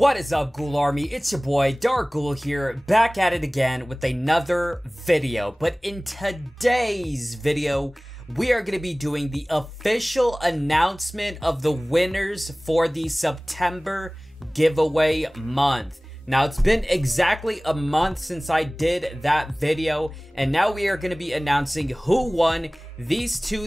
What is up, Ghoul Army? It's your boy, Dark Ghoul here, back at it again with another video. But in today's video, we are going to be doing the official announcement of the winners for the September giveaway month. Now, it's been exactly a month since I did that video, and now we are going to be announcing who won these two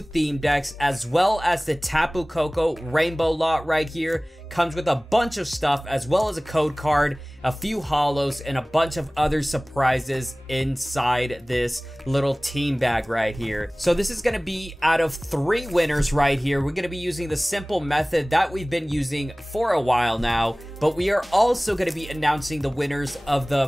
theme decks, as well as the Tapu Koko Rainbow lot right here. Comes with a bunch of stuff, as well as a code card, a few holos, and a bunch of other surprises inside this little team bag right here. So this is going to be out of three winners right here. We're going to be using the simple method that we've been using for a while now, but we are also going to be announcing the winners of the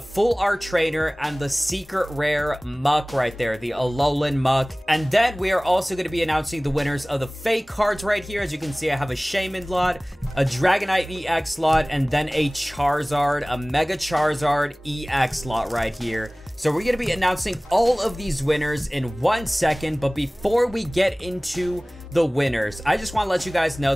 Full Art Trainer and the Secret Rare Muk right there, the Alolan Muk. And then we are also going to be announcing the winners of the fake cards right here. As you can see, I have a Shaymin lot, a Dragonite EX lot, and then a Charizard, a Mega Charizard EX lot right here. So we're going to be announcing all of these winners in one second, but before we get into the winners, I just want to let you guys know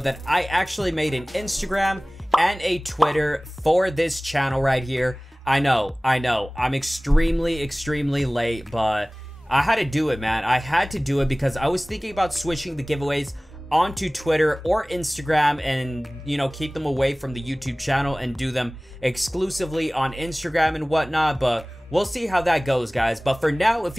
that I actually made an Instagram and a Twitter for this channel right here. I know, I know, I'm extremely, extremely late, but I had to do it, man. I had to do it because I was thinking about switching the giveaways onto Twitter or Instagram and, you know, keep them away from the YouTube channel and do them exclusively on Instagram and whatnot, but we'll see how that goes, guys. But for now, if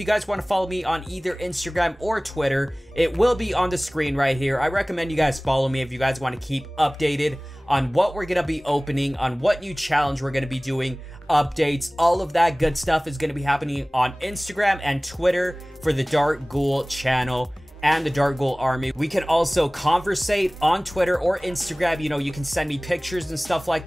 you guys want to follow me on either Instagram or Twitter, it will be on the screen right here. I recommend you guys follow me if you guys want to keep updated on what we're going to be opening, on what new challenge we're going to be doing, updates, all of that good stuff is going to be happening on Instagram and Twitter for the Dark Ghoul channel and the Dark Ghoul Army. We can also conversate on Twitter or Instagram. You know, you can send me pictures and stuff like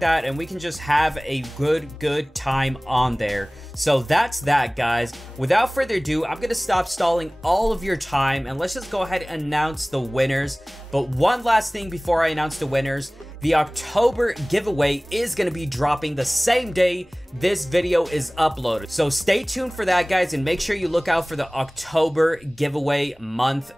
that, and we can just have a good, good time on there. So that's that, guys. Without further ado, I'm going to stop stalling all of your time, and let's just go ahead and announce the winners. But one last thing before I announce the winners the October giveaway is going to be dropping the same day this video is uploaded. So stay tuned for that, guys, and make sure you look out for the October giveaway month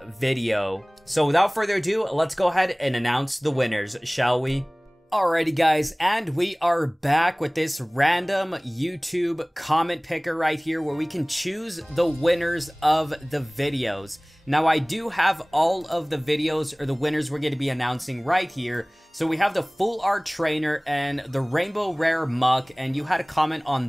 video. So without further ado, let's go ahead and announce the winners, shall we? Alrighty guys, and we are back with this random YouTube comment picker right here where we can choose the winners of the videos. Now I do have all of the videos or the winners we're going to be announcing right here. So we have the full art trainer and the rainbow rare Muk and you had a comment on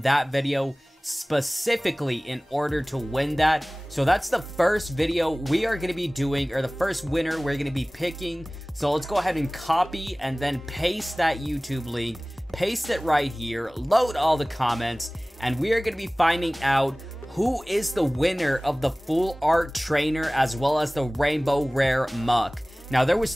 that video specifically in order to win that. So that's the first video we are going to be doing, or the first winner we're going to be picking. So let's go ahead and copy and then paste that YouTube link, paste it right here, load all the comments, and we are going to be finding out who is the winner of the full art trainer as well as the rainbow rare Muk. Now there was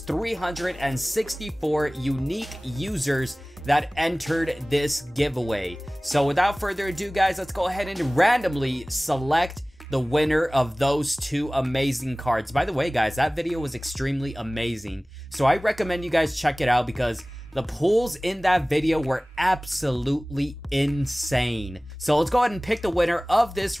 364 unique users that entered this giveaway. So without further ado, guys, let's go ahead and randomly select the winner of those two amazing cards. By the way, guys, that video was extremely amazing. So I recommend you guys check it out because the pulls in that video were absolutely insane. So let's go ahead and pick the winner of this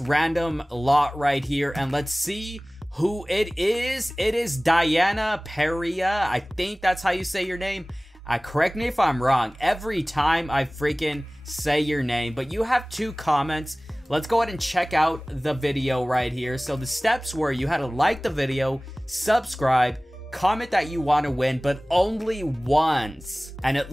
random lot right here and let's see who it is. It is Diana Peria. I think that's how you say your name. Uh, correct me if I'm wrong. Every time I freaking say your name, but you have two comments. Let's go ahead and check out the video right here. So the steps were you had to like the video, subscribe, comment that you want to win, but only once. And it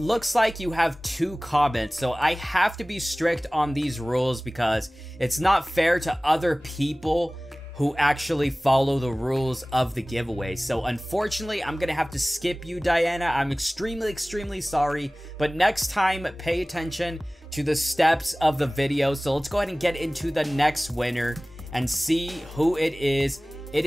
looks like you have two comments, so I have to be strict on these rules because it's not fair to other people who actually follow the rules of the giveaway. So unfortunately, I'm going to have to skip you, Diana. I'm extremely, extremely sorry. But next time, pay attention to the steps of the video. So let's go ahead and get into the next winner and see who it is. It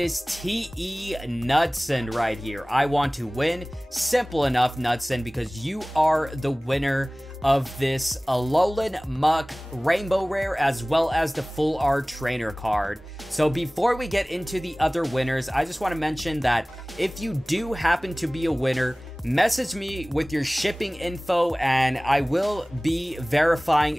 is T.E. Knudsen right here. I want to win. Simple enough, Knudsen, because you are the winner of this Alolan Muk Rainbow Rare as well as the Full Art Trainer card. So before we get into the other winners, I just want to mention that if you do happen to be a winner, message me with your shipping info and I will be verifying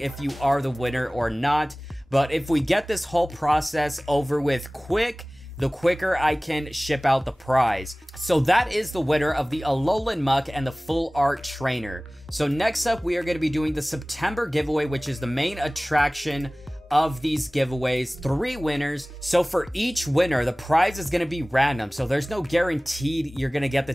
if you are the winner or not. But if we get this whole process over with quick, the quicker I can ship out the prize. So that is the winner of the Alolan Muk and the Full Art Trainer. So next up, we are going to be doing the September giveaway, which is the main attraction of these giveaways, three winners. So for each winner, the prize is going to be random. So there's no guaranteed you're going to get the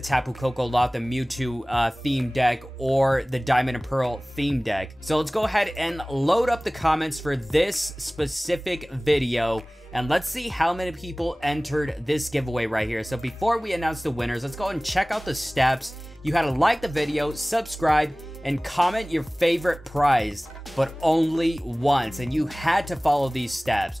Tapu Koko lot, the Mewtwo uh, theme deck, or the Diamond and Pearl theme deck. So let's go ahead and load up the comments for this specific video. And let's see how many people entered this giveaway right here. So before we announce the winners, let's go and check out the steps. You had to like the video, subscribe, and comment your favorite prize but only once. And you had to follow these steps.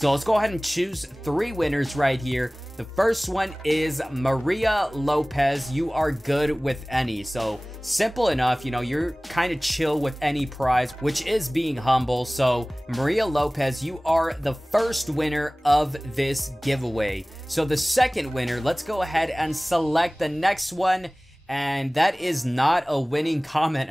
So let's go ahead and choose three winners right here. The first one is Maria Lopez. You are good with any. So simple enough, you know, you're kind of chill with any prize, which is being humble. So Maria Lopez, you are the first winner of this giveaway. So the second winner, let's go ahead and select the next one and that is not a winning comment,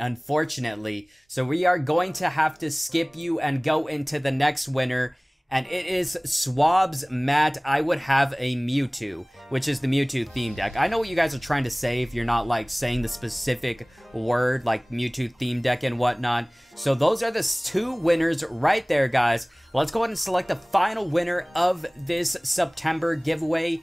unfortunately. So we are going to have to skip you and go into the next winner, and it is Swabs Matt. I would have a Mewtwo, which is the Mewtwo theme deck. I know what you guys are trying to say if you're not like saying the specific word like Mewtwo theme deck and whatnot. So those are the two winners right there, guys. Let's go ahead and select the final winner of this September giveaway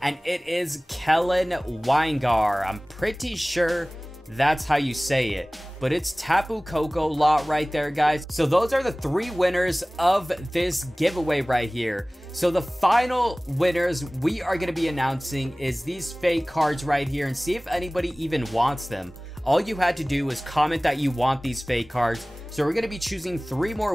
and it is Kellen Weingar. I'm pretty sure that's how you say it. But it's Tapu Koko lot right there, guys. So those are the three winners of this giveaway right here. So the final winners we are going to be announcing is these fake cards right here and see if anybody even wants them. All you had to do is comment that you want these fake cards. So we're going to be choosing three more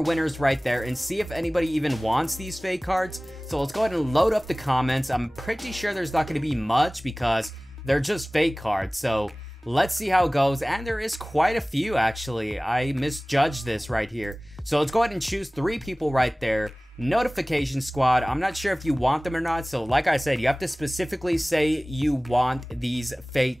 winners right there and see if anybody even wants these fake cards. So let's go ahead and load up the comments. I'm pretty sure there's not going to be much because they're just fake cards. So let's see how it goes. And there is quite a few actually. I misjudged this right here. So let's go ahead and choose three people right there. Notification Squad. I'm not sure if you want them or not. So like I said, you have to specifically say you want these fake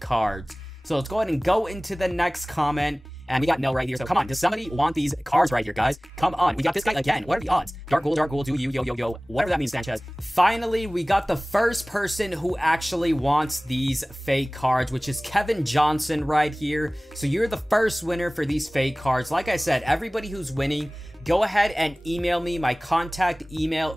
cards. So let's go ahead and go into the next comment. And we got no right here. So come on, does somebody want these cards right here, guys? Come on. We got this guy again. What are the odds? Dark Ghoul, Dark Ghoul, do you, yo, yo, yo. Whatever that means, Sanchez. Finally, we got the first person who actually wants these fake cards, which is Kevin Johnson right here. So you're the first winner for these fake cards. Like I said, everybody who's winning go ahead and email me. My contact email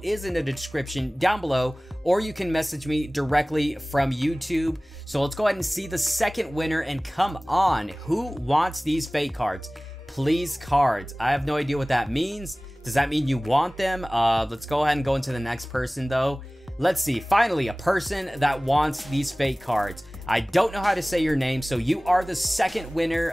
is in the description down below, or you can message me directly from YouTube. So let's go ahead and see the second winner. And come on, who wants these fake cards? Please cards. I have no idea what that means. Does that mean you want them? Uh, let's go ahead and go into the next person though. Let's see. Finally, a person that wants these fake cards. I don't know how to say your name, so you are the second winner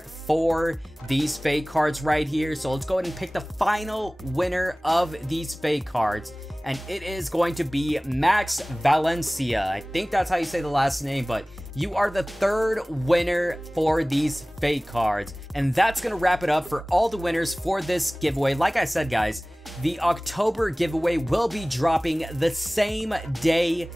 for these fake cards right here. So let's go ahead and pick the final winner of these fake cards. And it is going to be Max Valencia. I think that's how you say the last name, but you are the third winner for these fake cards. And that's going to wrap it up for all the winners for this giveaway. Like I said, guys, the October giveaway will be dropping the same day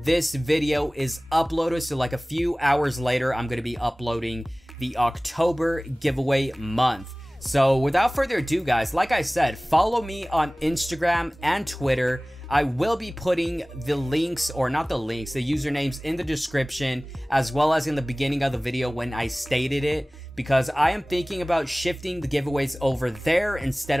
this video is uploaded. So like a few hours later, I'm going to be uploading the October giveaway month. So without further ado, guys, like I said, follow me on Instagram and Twitter. I will be putting the links, or not the links, the usernames in the description, as well as in the beginning of the video when I stated it because I am thinking about shifting the giveaways over there instead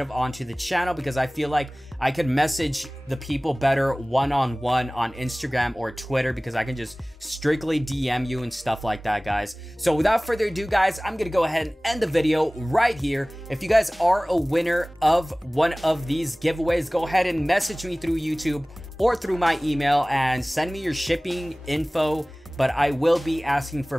of onto the channel because I feel like I could message the people better one-on-one -on, -one on Instagram or Twitter because I can just strictly DM you and stuff like that, guys. So without further ado, guys, I'm going to go ahead and end the video right here. If you guys are a winner of one of these giveaways, go ahead and message me through YouTube or through my email and send me your shipping info but I will be asking for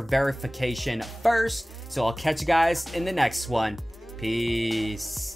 verification first. So I'll catch you guys in the next one. Peace.